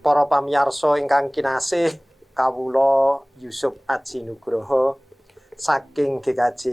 Para pamirsa ingkang kinasih, kawula Yusuf Aji Nugroho saking GKJ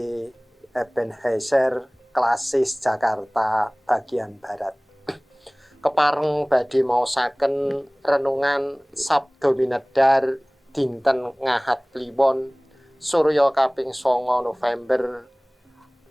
Ebenezer Klasis Jakarta bagian barat. Kepareng badhe maosaken renungan Sabda Winedar dinten Ngahad Kliwon Surya kaping 9 November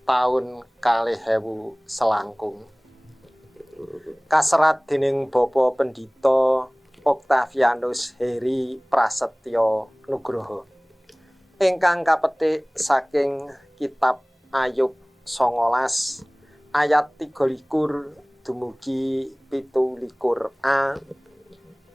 taun kalih ewu selangkung. Kaserat dening Bapak Pendito Octavianus Heri Prasetyo Nugroho. Ingkang kapetik saking kitab Ayub 19 ayat 23 dumugi 17a.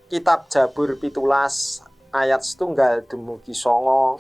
Kitab Jabur 17 ayat setunggal dumugi songo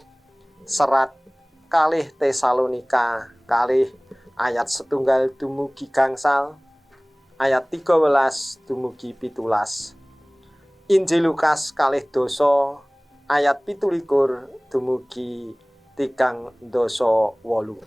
serat kalih Tesalonika kalih ayat setunggal dumugi gangsal ayat 13 dumugi pitulas Injil Lukas kalih doso ayat pitulikur dumugi tigang doso wolu.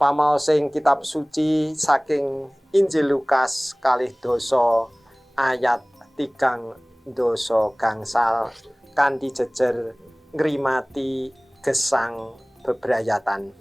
Pamaosing kitab suci saking Injil Lukas kalih doso ayat tigang doso gangsal kanthi jejer ngrimati gesang bebrayatan.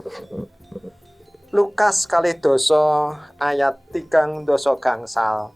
Lukas kalih doso ayat tigang doso gangsal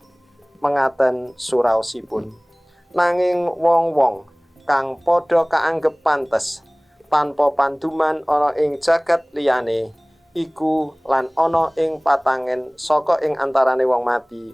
mengaten suraosipun nanging wong-wong kang padha kaanggep pantes tanpa panduman ana ing jagat liyane iku lan ana ing patangen saka ing antarane wong mati.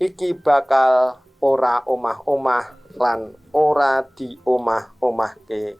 Iki bakal ora omah-omah lan ora diomah-omahke.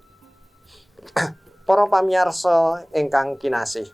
Para pamirsa ingkang kinasih.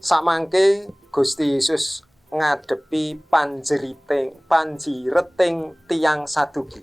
Samangke Gusti Yesus ngadepi panjeriting panjireting tiang sadugi.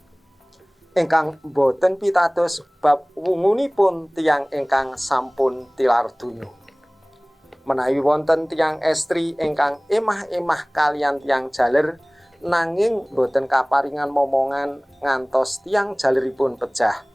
Ingkang boten pitados bab wungunipun tiang ingkang sampun tilar dunyo. Menawi wonten tiang estri ingkang emah-emah kalian tiang jaler nanging boten kaparingan momongan ngantos tiang jaleripun pecah.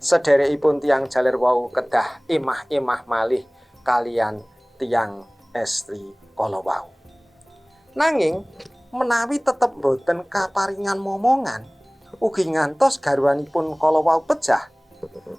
Sederekipun tiang jaler wau kedah emah-emah malih kalian tiang estri kala wau. Nanging menawi tetep boten kaparingan momongan, ugi ngantos garwanipun kala wau pecah.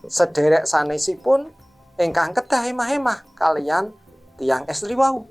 Sederek sanesipun ingkang kedah emah-emah kalian tiang estri wau.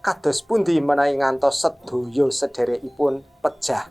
Kados pundi menawi ngantos sedaya sederekipun pecah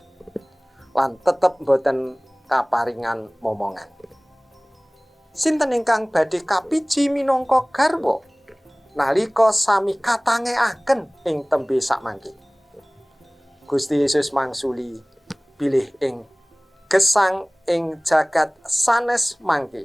lan tetep boten kaparingan momongan. Sinten ingkang badhe kapiji minangka garwa nalika sami katangeaken ing tembe sakmangke. Gusti Yesus mangsuli bilih ing gesang ing jagat sanes mangke.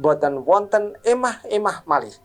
Boten wonten emah-emah malih.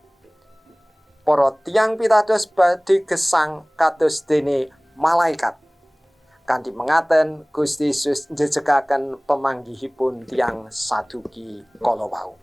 Para tiang pitados badhe gesang kados dene malaikat. Kanthi mengaten Gusti Yesus njejekaken pemanggihipun tiang saduki kala wau.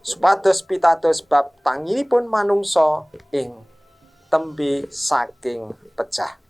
Supados pitados bab tanginipun manungsa ing tembe saking pecah.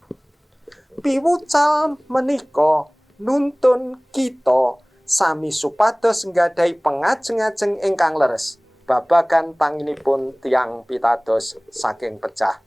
Piwucal menika nuntun kita sami supados nggadahi pengajeng-ajeng ingkang leres babagan tanginipun tiang pitados saking pecah.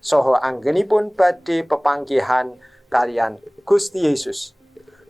Soho anggenipun badhe pepanggihan kalian Gusti Yesus.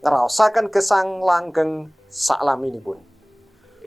Ngraosaken gesang langgeng saklaminipun.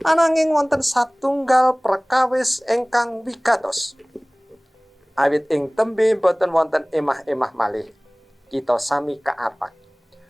Ananging wonten satunggal perkawis ingkang wigatos awit ing tembe boten wonten emah-emah malih. Kita sami kaapak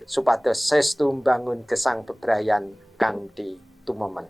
supados sestu mbangun gesang bebrayan kanthi tumemen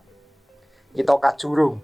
kita kajurung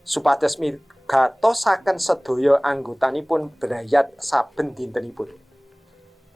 supados migatosaken sedaya anggotanipun berayat saben dintenipun.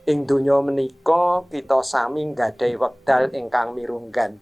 Ing donya menika kita sami nggadahi wekdal ingkang mirunggan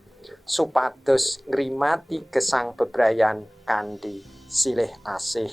supados ngrimati gesang bebrayan kanthi silih asih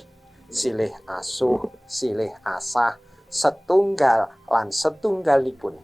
silih asuh silih asah setunggal lan setunggalipun.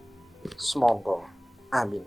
Semoga amin.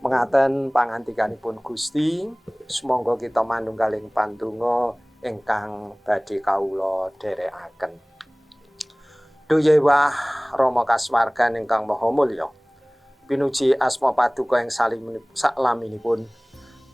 Mengaten pangantikanipun Gusti semoga kita manunggaling pandonga ingkang badhe kawula dherekaken Duyewah Rama kaswargan ingkang maha mulya pinuji asma paduka ing saklaminipun.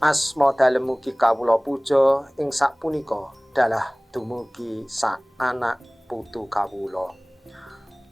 Asma dalem mugi kawula puja ing sapunika dalah dumugi sak anak putu kawula.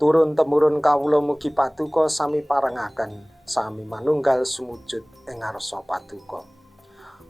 Turun temurun kawula mugi paduka sami parengaken sami manunggal sumujud ing ngarsa paduka.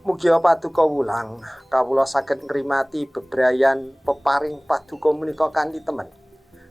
Mugi paduka wulang kawula saged ngrimati bebrayan peparing paduka menika kanthi temen.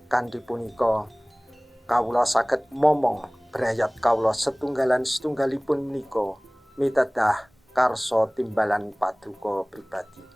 Kanthi punika kawula saged momong brayat kawula setunggalan setunggalipun menika mitedah karsa timbalan paduka pribadi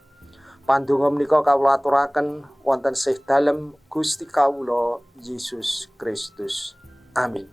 Pandonga menika kawula aturaken wonten sih dalem Gusti kawula Yesus Kristus. Amin.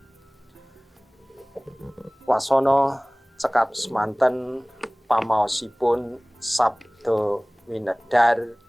Wasana cekap semanten pamaosipun Sabda Winedar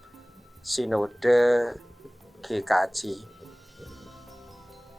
Sinode GKJ.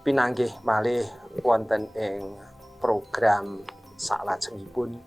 pinanggih malih wonten ing program salajengipun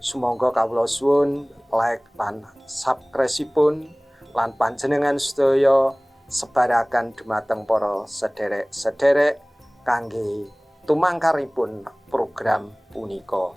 sumangga kawula suwun like lan subscribeipun lan panjenengan sedaya sebarakan dumateng para sederek-sederek kangge tumangkaripun program punika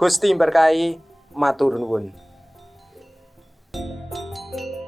Gusti berkahi matur nuwun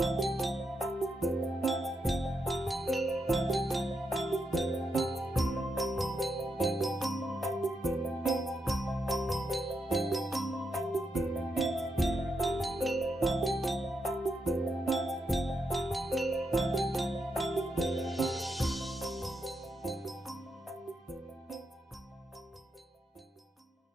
Thank you.